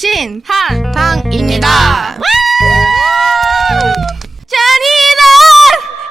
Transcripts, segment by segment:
신! 한 탕입니다. 잔인한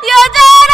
여자라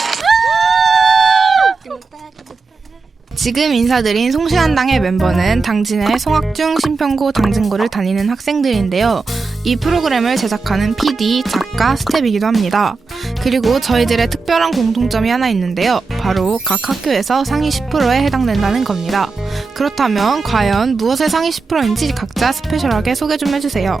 지금 인사드린 송시한당의 멤버는 당진의 송학중, 신평고, 당진고를 다니는 학생들인데요. 이 프로그램을 제작하는 PD, 작가, 스텝이기도 합니다. 그리고 저희들의 특별한 공통점이 하나 있는데요. 바로 각 학교에서 상위 10%에 해당된다는 겁니다. 그렇다면 과연 무엇의 상위 10%인지 각자 스페셜하게 소개 좀 해주세요.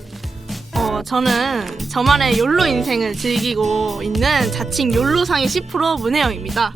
어, 저는 저만의 욜로 인생을 즐기고 있는 자칭 욜로상의 10% 문혜영입니다.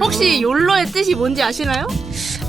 혹시 욜로의 뜻이 뭔지 아시나요?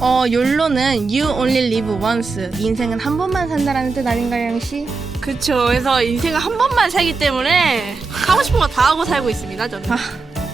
어, 욜로는 You Only Live Once. 인생은 한 번만 산다라는 뜻 아닌가요, 영씨? 그쵸. 그래서 인생을 한 번만 살기 때문에 하고 싶은 거 다 하고 살고 있습니다, 저는. 아.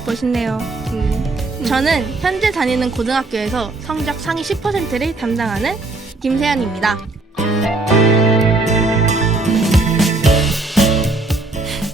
멋있네요. 음. 저는 현재 다니는 고등학교에서 성적 상위 10%를 담당하는 김세연입니다.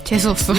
재수 없어.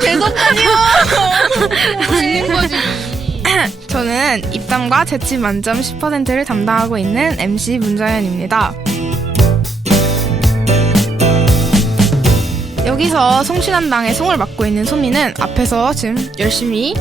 죄송해요. 저는 입담과 재치 만점 10%를 담당하고 있는 MC 문자연입니다. 여기서 송신한당의 송을 맡고 있는 소미는 앞에서 지금 열심히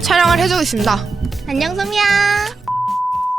촬영을 해주고 있습니다. 안녕, 소미야.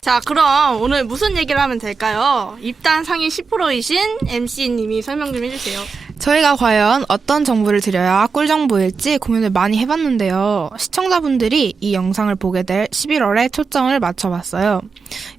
자, 그럼 오늘 무슨 얘기를 하면 될까요? 입단 상위 10%이신 MC님이 설명 좀 해주세요. 저희가 과연 어떤 정보를 드려야 꿀정보일지 고민을 많이 해봤는데요. 시청자분들이 이 영상을 보게 될 11월에 초점을 맞춰봤어요.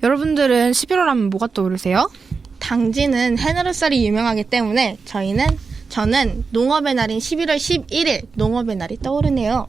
여러분들은 11월 하면 뭐가 떠오르세요? 당진은 해나루살이 유명하기 때문에 저희는 저는 농업의 날인 11월 11일 농업의 날이 떠오르네요.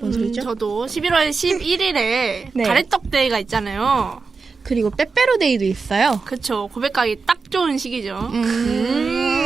뭔 소리죠? 음, 저도 11월 11일에 네. 가래떡 데이가 있잖아요. 그리고 빼빼로 데이도 있어요. 그쵸. 고백하기 딱 좋은 시기죠. 음.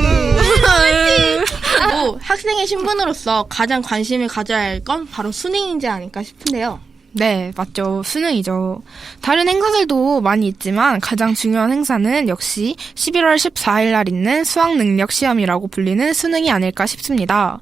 그리고 학생의 신분으로서 가장 관심을 가져야 할 건 바로 수능이지 않을까 싶은데요. 네, 맞죠. 수능이죠. 다른 행사들도 많이 있지만 가장 중요한 행사는 역시 11월 14일 날 있는 수학 능력 시험이라고 불리는 수능이 아닐까 싶습니다.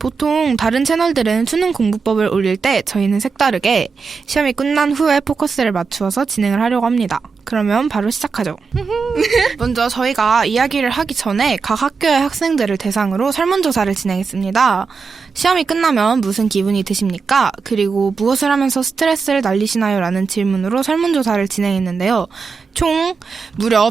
보통 다른 채널들은 수능 공부법을 올릴 때 저희는 색다르게 시험이 끝난 후에 포커스를 맞추어서 진행을 하려고 합니다. 그러면 바로 시작하죠. 먼저 저희가 이야기를 하기 전에 각 학교의 학생들을 대상으로 설문조사를 진행했습니다. 시험이 끝나면 무슨 기분이 드십니까? 그리고 무엇을 하면서 스트레스를 날리시나요? 라는 질문으로 설문조사를 진행했는데요. 총 무려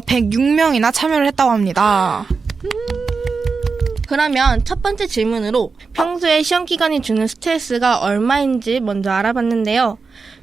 106명이나 참여를 했다고 합니다. 그러면 첫 번째 질문으로 평소에 시험 기간이 주는 스트레스가 얼마인지 먼저 알아봤는데요.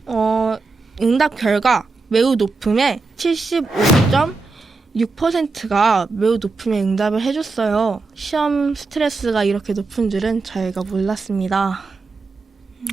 어, 응답 결과 매우 높음에 75.6%가 매우 높음에 응답을 해줬어요. 시험 스트레스가 이렇게 높은 줄은 저희가 몰랐습니다.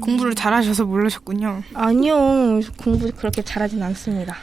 공부를 잘하셔서 모르셨군요. 아니요, 공부 그렇게 잘하진 않습니다.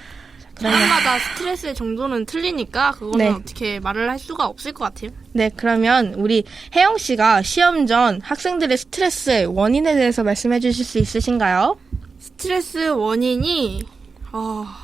사람마다 스트레스의 정도는 틀리니까 그거는 네. 어떻게 말을 할 수가 없을 것 같아요. 네, 그러면 우리 혜영 씨가 시험 전 학생들의 스트레스의 원인에 대해서 말씀해 주실 수 있으신가요? 스트레스 원인이 아,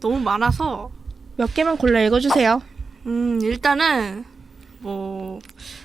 너무 많아서 몇 개만 골라 읽어 주세요. 음, 일단은 뭐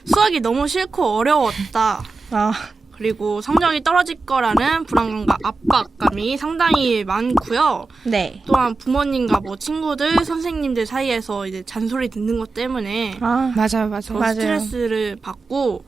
수학이 너무 싫고 어려웠다. 아, 그리고 성적이 떨어질 거라는 불안감과 압박감이 상당히 많고요. 네. 또한 부모님과 뭐 친구들, 선생님들 사이에서 이제 잔소리 듣는 것 때문에 아, 맞아요, 맞아요. 더. 스트레스를 받고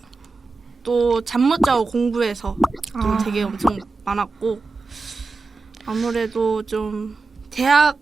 또 잠 못 자고 공부해서 또 아. 되게 엄청 많았고 아무래도 좀 대학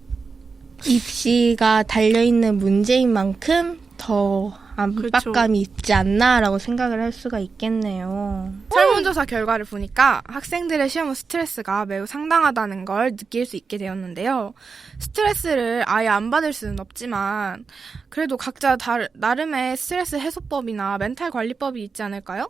입시가 달려있는 문제인 만큼 더 압박감이 있지 않나라고 생각을 할 수가 있겠네요. 설문조사 결과를 보니까 학생들의 시험 후 스트레스가 매우 상당하다는 걸 느낄 수 있게 되었는데요. 스트레스를 아예 안 받을 수는 없지만 그래도 각자 다, 나름의 스트레스 해소법이나 멘탈 관리법이 있지 않을까요?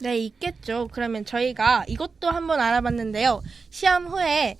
네, 있겠죠. 그러면 저희가 이것도 한번 알아봤는데요. 시험 후에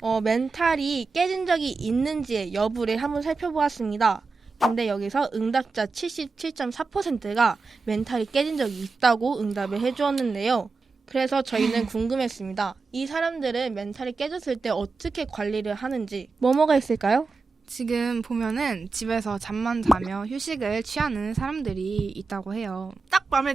어, 멘탈이 깨진 적이 있는지 여부를 한번 살펴보았습니다. 근데 여기서 응답자 77.4%가 멘탈이 깨진 적이 있다고 응답을 해주었는데요. 그래서 저희는 궁금했습니다. 이 사람들은 멘탈이 깨졌을 때 어떻게 관리를 하는지 뭐뭐가 있을까요? 지금 보면은 집에서 잠만 자며 휴식을 취하는 사람들이 있다고 해요. 딱 마음에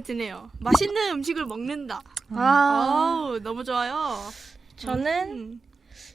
드네요. 맛있는 음식을 먹는다. 아, 아우 너무 좋아요. 저는 음.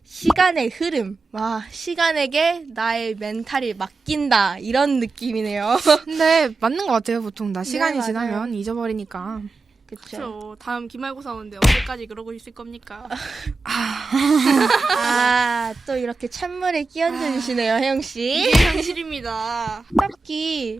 시간의 흐름. 와, 시간에게 나의 멘탈이 맡긴다. 이런 느낌이네요. 근데 맞는 것 같아요, 보통. 다 시간이 맞아요. 지나면 잊어버리니까. 그쵸. 그렇죠. 다음 기말고사 오는데 언제까지 그러고 있을 겁니까? 아, 또 이렇게 찬물에 끼얹어 주시네요, 혜영 씨. 이게 현실입니다. 딱히,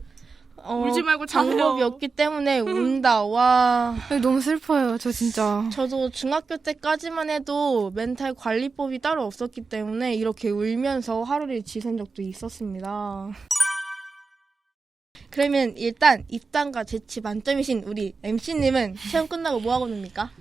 어, 울지 말고 자세요. 방법이 없기 때문에 운다. 와. 너무 슬퍼요, 저 진짜. 저도 중학교 때까지만 해도 멘탈 관리법이 따로 없었기 때문에 이렇게 울면서 하루를 지샌 적도 있었습니다. 그러면 일단 입단과 재치 만점이신 우리 MC님은 시험 끝나고 뭐 하고 놉니까?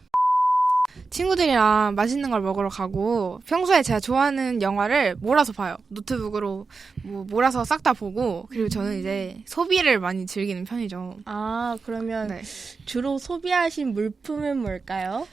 친구들이랑 맛있는 걸 먹으러 가고 평소에 제가 좋아하는 영화를 몰아서 봐요. 노트북으로 뭐 몰아서 싹 다 보고 그리고 저는 이제 소비를 많이 즐기는 편이죠. 아, 그러면 네. 주로 소비하신 물품은 뭘까요?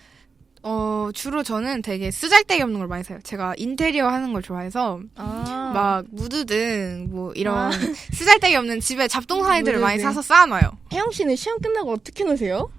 어, 주로 저는 되게 쓰잘데기 없는 걸 많이 사요. 제가 인테리어 하는 걸 좋아해서 아, 막 무드 등 뭐 이런 아. 쓰잘데기 없는 집에 잡동사니들을 많이 등. 사서 쌓아놔요. 혜영 씨는 시험 끝나고 어떻게 노세요?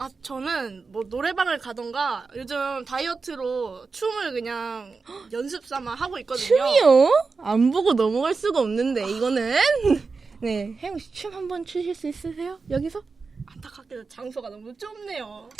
아 저는 뭐 노래방을 가던가 요즘 다이어트로 춤을 그냥 연습 삼아 하고 있거든요. 춤이요? 안 보고 넘어갈 수가 없는데 이거는 네 혜영 씨 춤 한번 추실 수 있으세요? 여기서? 안타깝게도 장소가 너무 좁네요.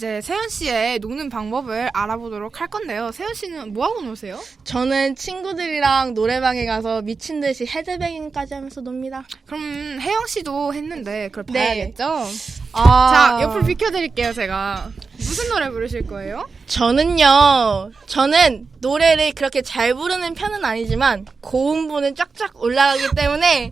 이제 세연 씨의 노는 방법을 알아보도록 할 건데요. 세연 씨는 뭐 하고 노세요? 저는 친구들이랑 노래방에 가서 미친 듯이 헤드뱅잉까지 하면서 놉니다. 그럼 혜영 씨도 했는데 그걸 네. 봐야겠죠? 아, 자, 옆을 비켜드릴게요, 제가. 무슨 노래 부르실 거예요? 저는요, 저는 노래를 그렇게 잘 부르는 편은 아니지만 고음부는 쫙쫙 올라가기 때문에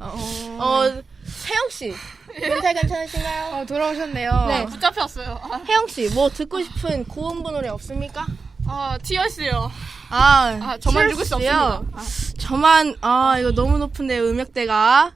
어, 어 혜영 씨 멘탈 괜찮으신가요? 어, 돌아오셨네요. 네. 붙잡혔어요. 아, 혜영 씨 뭐 듣고 싶은 고음부 노래 없습니까? 아 티어스요. 아, 아 저만 죽을 수? 없습니다. 아, 저만 아 이거 너무 높은데 음역대가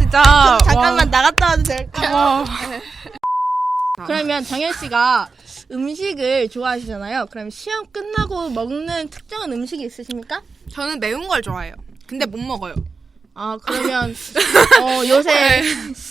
진짜. 잠깐만 나갔다 와도 될까? 와. 그러면 정현 씨가 음식을 좋아하시잖아요. 그럼 시험 끝나고 먹는 특정한 음식이 있으십니까? 저는 매운 걸 좋아해요. 근데 못 먹어요. 아 그러면 어, 요새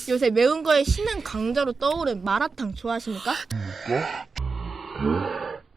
요새 매운 거에 신은 강자로 떠오른 마라탕 좋아하십니까?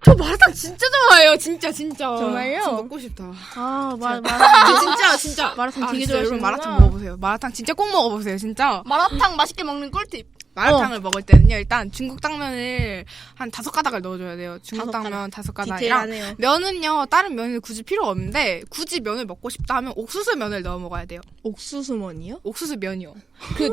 저 마라탕 진짜 좋아해요. 진짜, 진짜. 정말요? 진짜 먹고 싶다. 아 마, 아, 마라탕 진짜, 진짜. 마라탕 아, 되게 진짜 여러분 좋아하시는구나. 마라탕 먹어보세요. 마라탕 진짜 꼭 먹어보세요, 진짜. 마라탕 맛있게 먹는 꿀팁. 마라탕을 먹을 때는요, 일단 중국 당면을 한 다섯 가닥을 넣어줘야 돼요. 중국 다섯 당면 다섯 가닥이랑 디테일하네요. 면은요, 다른 면을 굳이 필요 없는데, 굳이 면을 먹고 싶다 하면 옥수수 면을 넣어 먹어야 돼요. 옥수수머니요? 옥수수 면이요. 그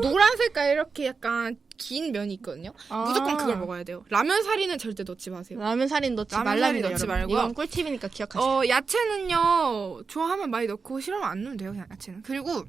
노란 색깔 이렇게 약간 긴 면이 있거든요. 아. 무조건 그걸 먹어야 돼요. 라면 사리는 절대 넣지 마세요. 라면 살인 넣지 라면 거 넣지. 말고요. 이건 꿀팁이니까 기억하세요. 어, 야채는요, 좋아하면 많이 넣고, 싫으면 안 넣으면 돼요, 그냥 야채는. 그리고,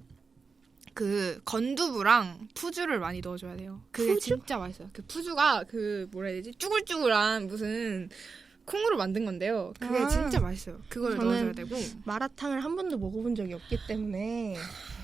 그, 건두부랑 푸주를 많이 넣어줘야 돼요. 그게 푸주? 진짜 맛있어요. 그 푸주가, 그, 뭐라 해야 되지? 쭈글쭈글한 무슨, 콩으로 만든 건데요. 그게 아. 진짜 맛있어요. 그걸 넣어줘야 되고. 마라탕을 한 번도 먹어본 적이 없기 때문에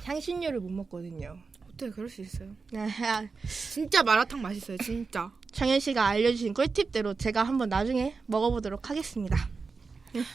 향신료를 못 먹거든요. 어떻게 그럴 수 있어요? 아, 진짜 마라탕 맛있어요, 진짜. 정현 씨가 알려주신 꿀팁대로 제가 한번 나중에 먹어보도록 하겠습니다.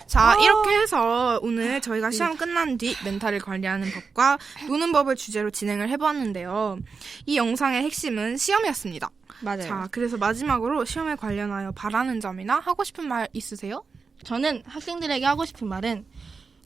자, 어. 이렇게 해서 오늘 저희가 시험 끝난 뒤 멘탈을 관리하는 법과 노는 법을 주제로 진행을 해보았는데요. 이 영상의 핵심은 시험이었습니다. 맞아요. 자, 그래서 마지막으로 시험에 관련하여 바라는 점이나 하고 싶은 말 있으세요? 저는 학생들에게 하고 싶은 말은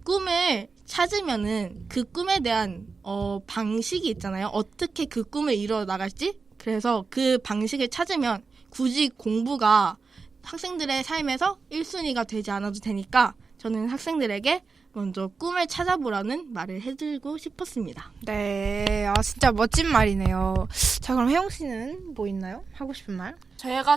꿈을 찾으면은 그 꿈에 대한 어, 방식이 있잖아요. 어떻게 그 꿈을 이뤄 나갈지. 그래서 그 방식을 찾으면 굳이 공부가 학생들의 삶에서 1순위가 되지 않아도 되니까 저는 학생들에게 먼저 꿈을 찾아보라는 말을 해드리고 싶었습니다. 네, 아, 진짜 멋진 말이네요. 자, 그럼 혜영 씨는 뭐 있나요? 하고 싶은 말? 제가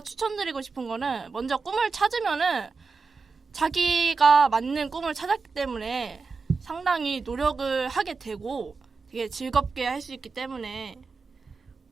추천드리고 싶은 거는 먼저 꿈을 찾으면은 자기가 맞는 꿈을 찾았기 때문에 상당히 노력을 하게 되고 되게 즐겁게 할 수 있기 때문에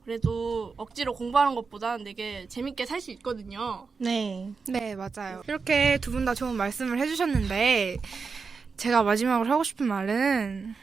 그래도 억지로 공부하는 것보다는 되게 재밌게 살 수 있거든요. 네. 네, 맞아요. 이렇게 두 분 다 좋은 말씀을 해주셨는데, 제가 마지막으로 하고 싶은 말은,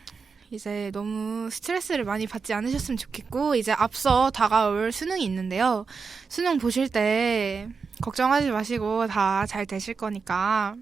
이제 너무 스트레스를 많이 받지 않으셨으면 좋겠고, 이제 앞서 다가올 수능이 있는데요. 수능 보실 때, 걱정하지 마시고 다 잘 되실 거니까,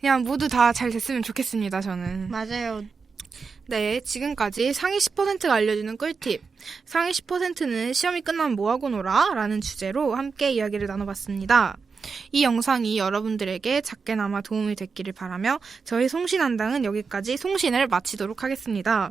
그냥 모두 다 잘 됐으면 좋겠습니다, 저는. 맞아요. 네, 지금까지 상위 10%가 알려주는 꿀팁. 상위 10%는 시험이 끝나면 뭐하고 놀아? 라는 주제로 함께 이야기를 나눠봤습니다. 이 영상이 여러분들에게 작게나마 도움이 됐기를 바라며 저희 송신한당은 여기까지 송신을 마치도록 하겠습니다.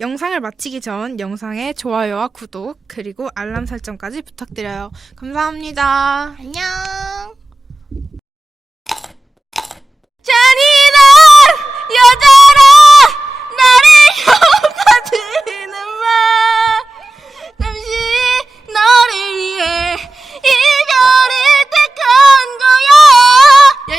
영상을 마치기 전 영상의 좋아요와 구독 그리고 알람 설정까지 부탁드려요. 감사합니다. 안녕.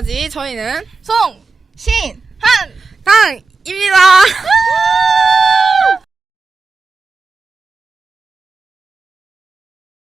지금까지 저희는 송! 신! 한! 당입니다.